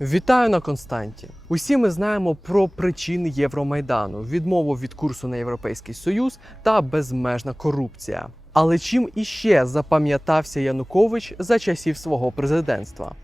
Вітаю на Константі. Усі ми знаємо про причини Євромайдану, відмову від курсу на Європейський Союз та безмежна корупція. Але чим іще запам'ятався Янукович за часів свого президентства?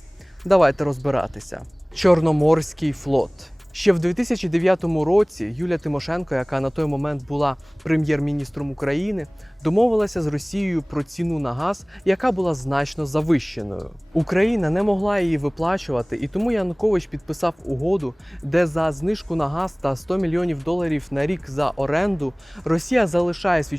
Давайте розбиратися. Чорноморський флот. Ще в 2009 році Юлія Тимошенко, яка на той момент була прем'єр-міністром України, домовилася з Росією про ціну на газ, яка була значно завищеною. Україна не могла її виплачувати, і тому Янукович підписав угоду, де за знижку на газ та 100 мільйонів доларів на рік за оренду Росія залишає свій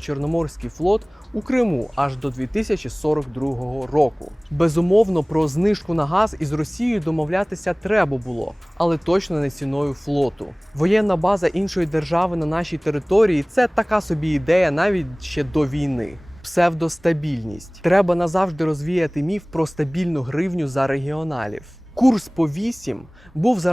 чорноморський флот у Криму аж до 2042 року. Безумовно, про знижку на газ із Росією домовлятися треба було, але точно не ціною флоту. Воєнна база іншої держави на нашій території це така собі ідея навіть ще до війни. Псевдостабільність. Треба назавжди розвіяти міф про стабільну гривню за регіоналів. Курс по 8 був за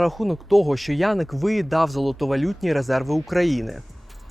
рахунок того, що Яник виїдав золотовалютні резерви України.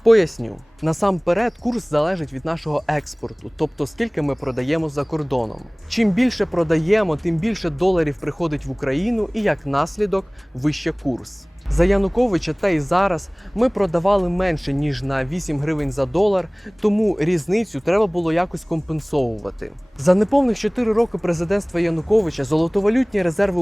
Поясню, насамперед курс залежить від нашого експорту, тобто скільки ми продаємо за кордоном. Чим більше продаємо, тим більше доларів приходить в Україну і як наслідок вище курс. За Януковича та й зараз ми продавали менше ніж на 8 гривень за долар, тому різницю треба було якось компенсовувати. За неповних 4 роки президентства Януковича золотовалютні резерви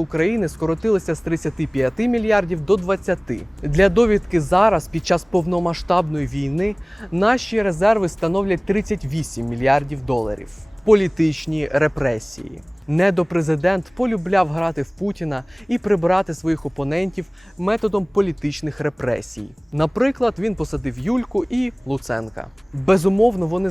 України скоротилися з 35 мільярдів до 20. Для довідки зараз, під час повномасштабної війни, наші резерви становлять 38 мільярдів доларів. Політичні репресії. Недопрезидент полюбляв грати в Путіна і прибирати своїх опонентів методом політичних репресій. Наприклад, він посадив Юльку і Луценка. Безумовно, вони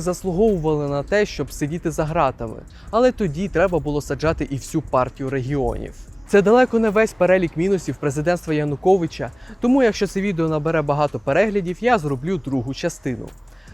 заслуговували на те, щоб сидіти за ґратами, але тоді треба було саджати і всю партію регіонів. Це далеко не весь перелік мінусів президентства Януковича, тому якщо це відео набере багато переглядів, я зроблю другу частину.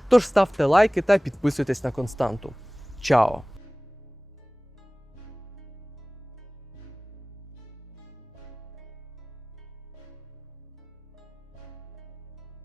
Тож ставте лайки та підписуйтесь на константу. Чао!